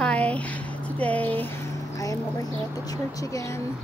Hi, today I am over here at the church again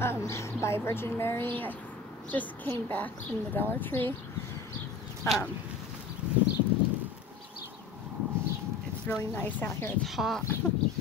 um, by Virgin Mary. I just came back from the Dollar Tree. Um, it's really nice out here. It's hot.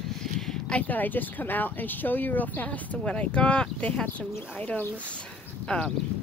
I thought I'd just come out and show you real fast what I got. They had some new items. Um,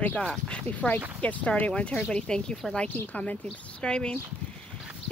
I got, before I get started, I want to tell everybody thank you for liking, commenting, subscribing.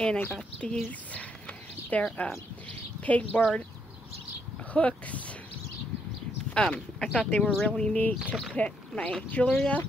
And I got these they're um, pegboard hooks. Um, I thought they were really neat to put my jewelry up.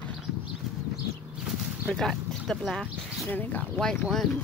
I got the black, and then I got white ones.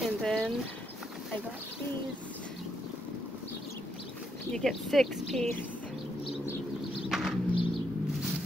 And then I got these. You get six piece.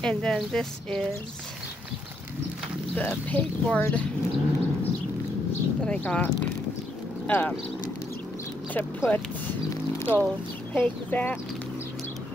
And then this is the pegboard that I got um, to put those pegs at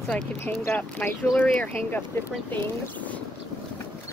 so I can hang up my jewelry or hang up different things.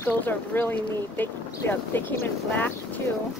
Those are really neat. They, yeah, they came in black too.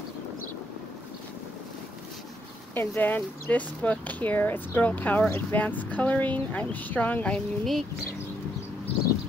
And then this book here, it's Girl Power Advanced Coloring. I'm strong, I'm unique.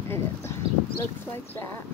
And it looks like that.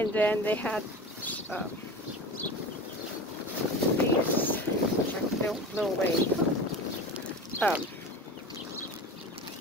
And then they had um, these little way. Um,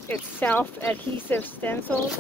it's self-adhesive stencils.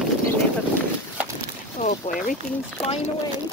And they look, oh boy, everything's flying away.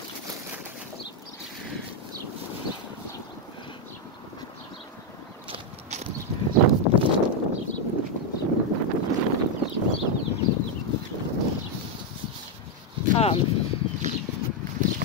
Um,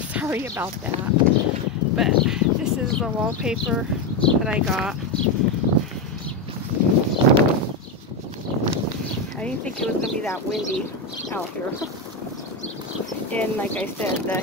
sorry about that. But this is the wallpaper that I got. I didn't think it was going to be that windy out here. and like I said, the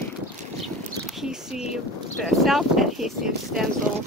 adhesive, the self-adhesive stencil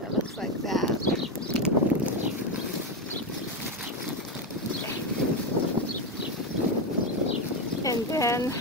that looks like that. And then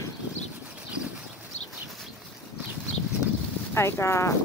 I got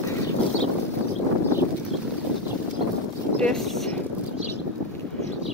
this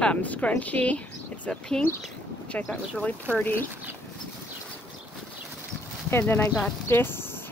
um, scrunchie. It's a pink, which I thought was really pretty. And then I got this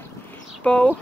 bow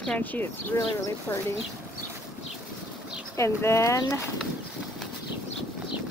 scrunchie. It's really, really pretty. And then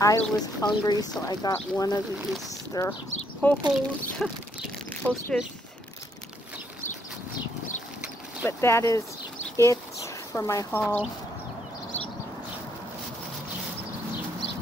I was hungry, so I got one of these their ho-hos, hostess. But that is it for my haul.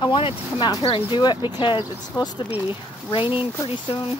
I wanted to come out here and do it because it's supposed to be raining pretty soon.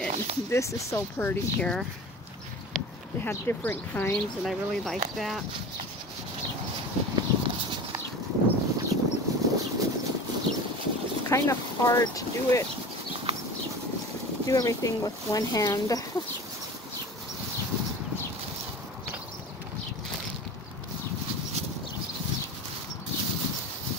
And this is so pretty here. They have different kinds and I really like that. Kind of hard to do it, do everything with one hand.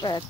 but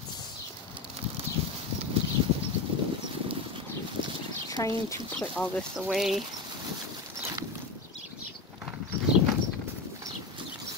trying to put all this away.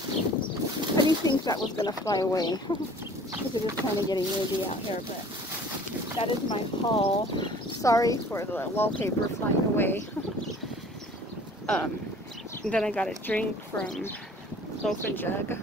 I didn't think that was going to fly away. because it is kind of getting windy out here, but that is my haul. Sorry for the wallpaper flying away. um, then I got a drink from Loaf and Jug.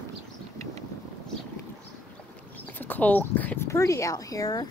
It's a Coke. It's pretty out here.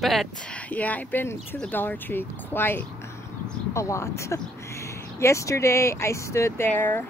But yeah, I've been to the Dollar Tree quite a lot. Yesterday I stood there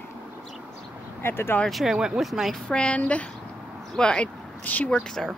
at the Dollar Tree. I went with my friend well, I, she works there.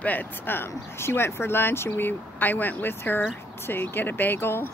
But um, she went for lunch and we I went with her to get a bagel.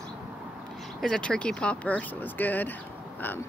There's a turkey popper, so it was good. Um,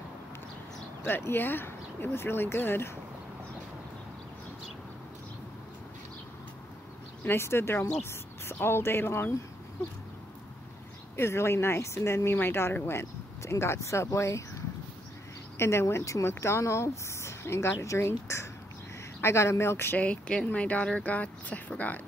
but yeah, it was really good. And I stood there almost all day long. It was really nice. And then me and my daughter went and got Subway and then went to McDonald's and got a drink. I got a milkshake and my daughter got, I forgot,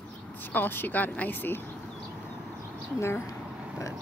oh, she got an icy from there, but.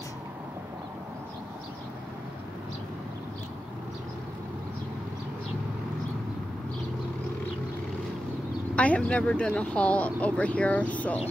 I have never done a haul over here, so,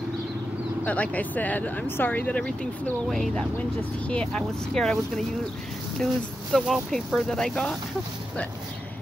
but like I said, I'm sorry that everything flew away. That wind just hit. I was scared I was going to lose the wallpaper that I got, but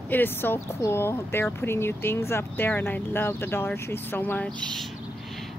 it is so cool. They're putting new things up there, and I love the Dollar Tree so much.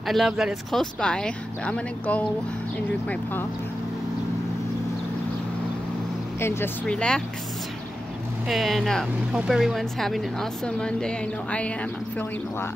I love that it's close by, but I'm going to go and drink my pop and just relax and um, hope everyone's having an awesome Monday. I know I am. I'm feeling a lot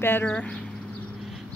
better.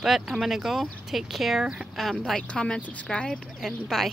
But I'm going to go. Take care. Um, like, comment, subscribe, and bye.